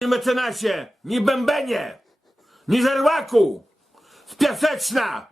Nie mecenasie, ni bębenie, ni żerłaku, z Piaseczna.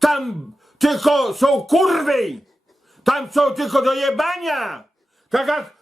Tam tylko są kurwy, tam są tylko do jebania. Tak jak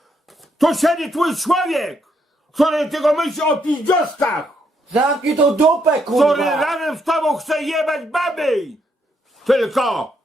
tu siedzi twój człowiek, który tylko myśli o piździostkach, Zamknij tą dupę, który kurwa! razem z tobą chce jebać baby. Tylko.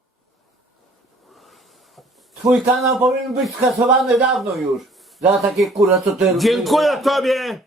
Twój kanał powinien być skasowany dawno już. Za takie kurwa, co ty... Dziękuję tobie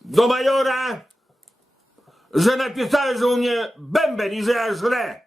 do majora, że napisałeś, że u mnie bęben i że ja żrę.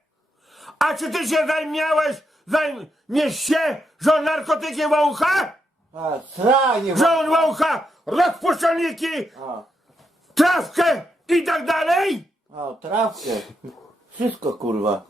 A czy ty się zajmiałeś, zajmiesz się, że on narkotyki wącha? A, sranie, Że on wącha rozpuszczalniki, A, trawkę i tak dalej? a, trawkę. Wszystko, kurwa.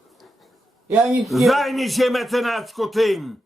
Ja nic nie... Zajmij się mecenacku tym.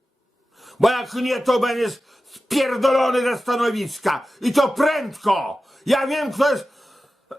Bo jak nie, to będziesz spierdolony ze stanowiska. I to prędko. Ja wiem, kto jest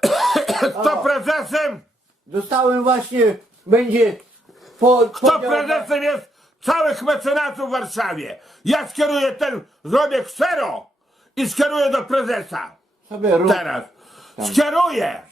kto prezesem, Dostałem właśnie... Będzie... Po, kto podział- prezesem jest całych mecenatów w Warszawie. Ja skieruję ten, zrobię ksero i skieruję do prezesa. Sobie rób. Teraz. Skieruję.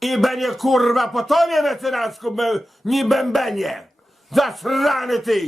I będzie kurwa po tobie mecenacku, be- nie bębenie. Zasrany ty.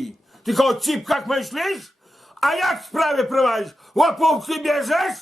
Tylko o cipkach myślisz? A jak sprawy prowadzisz? Łapówki bierzesz?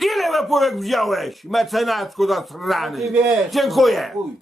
Ile łapówek wziąłeś, mecenacku Ty zasrany? wiesz. Dziękuję. Chuj.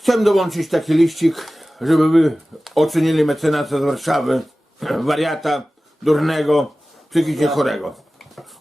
Chcę dołączyć taki liścik, żeby wy ocenili mecenasa z Warszawy, wariata, durnego, psychicznie chorego.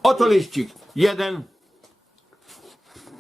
Oto liścik. Jeden,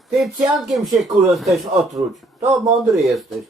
Ty psiankiem się kurwa chcesz otruć. To mądry jesteś.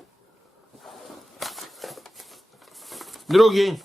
Drugi.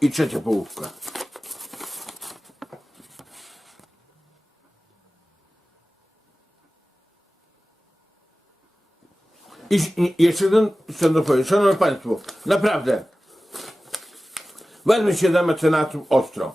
I trzecia połówka. I, jeszcze jeden chcę dopowiedzieć. Szanowni Państwo, naprawdę, wezmę się za mecenatów ostro.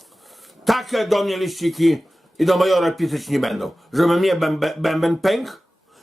Takie do mnie liściki i do majora pisać nie będą. Żeby mnie bęben pękł,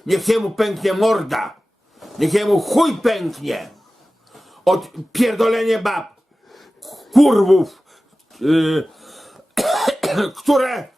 niech jemu pęknie morda. Niech jemu chuj pęknie. Od pierdolenia bab, kurwów, yy, które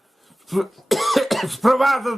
sprowadza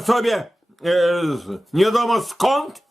sobie z- nie wiadomo skąd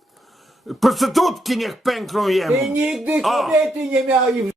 prostytutki niech pękną jemu. Ty nigdy O. kobiety nie miałeś